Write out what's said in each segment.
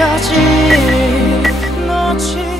때까지. 놓지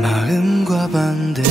마음과 반대로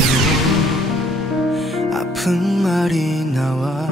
아픈 말이 나와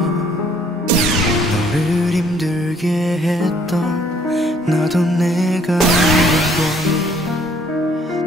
너를 힘들게 했던 나도 내가 걸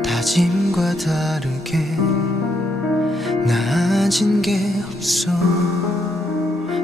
다짐과 다르게 나아진 게 없어.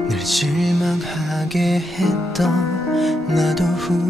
늘 실망하게 했던 나도 잊을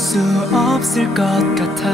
수 없을 것 같아.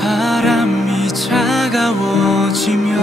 바람이 차가워지며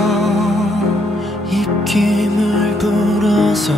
입김을 불어서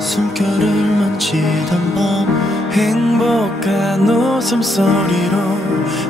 숨결을 만지던 밤 행복한 웃음소리로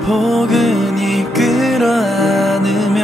포근히 끌어안으며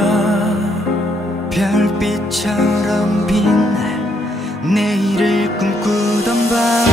별빛처럼 빛날 내일을 꿈꾸던 밤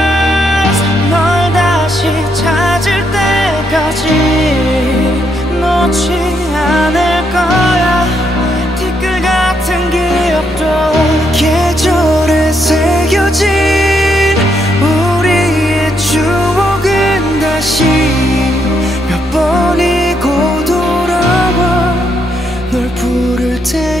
older than.